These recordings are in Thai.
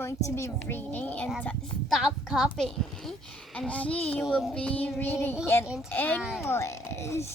going to be reading and t- stop copying me, and she will be reading in In time. English.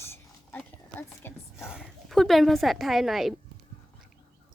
Okay, let's get started. พูดเป็นภาษาไทยหน่อย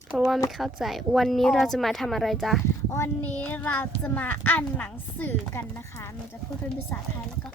เพราะว่าไม่เข้าใจ วันนี้อ๋อเราจะมาทำอะไรจ๊ะ วันนี้เราจะมาอ่านหนังสือกันนะคะหนูจะพูดเป็นภาษาไทยแล้วก็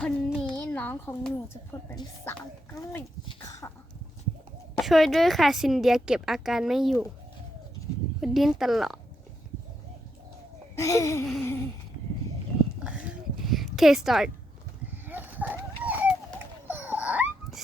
คนนี้น้องของหนูจะพูดเป็นภาษาอังกฤษค่ะ ช่วยด้วยค่ะซินเดียเก็บอาการไม่อยู่ ดิ้นตลอด Okay, start.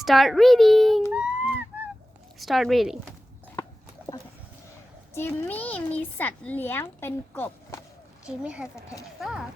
Start reading. Start reading. จิมมี่มีสัตว์เลี้ยงเป็นกบ Jimmy has a pet frog.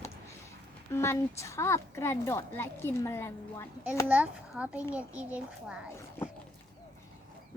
มันชอบกระโดดและกินแมลงวัน It loves hopping and eating flies.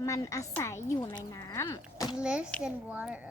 มันอาศัยอยู่ในน้ It lives in water.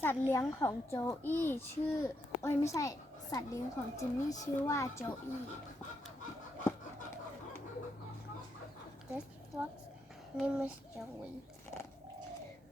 สัตว์เลี้ยงของโจอี้ชื่อโอ้ยไม่ใช่ สัตว์เลี้ยงของจิมมี่ชื่อว่าโจอี้ This frog's name is Joey.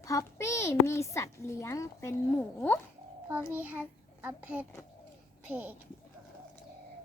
พ็อปปี้มีสัตว์เลี้ยงเป็นหมู Poppy has a pet pig.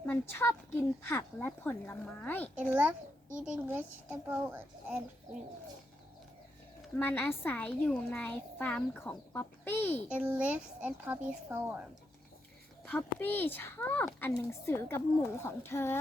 มันชอบกินผักและผลไม้ It loves eating vegetables and fruit. มันอาศัยอยู่ในฟาร์มของป๊อปปี้ It lives in Poppy's farm. พ็อปปี้ชอบอ่านหนังสือกับหมูของเธอ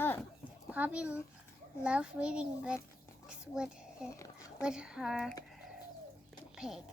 Poppy l- loves reading books with hi- with her pig.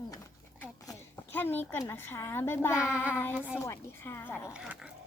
Mm, pet pig. แค่นี้ก่อนนะคะ บ๊ายบาบ๊ายบายยสวัสดีค่ะ สวัสดีค่ะ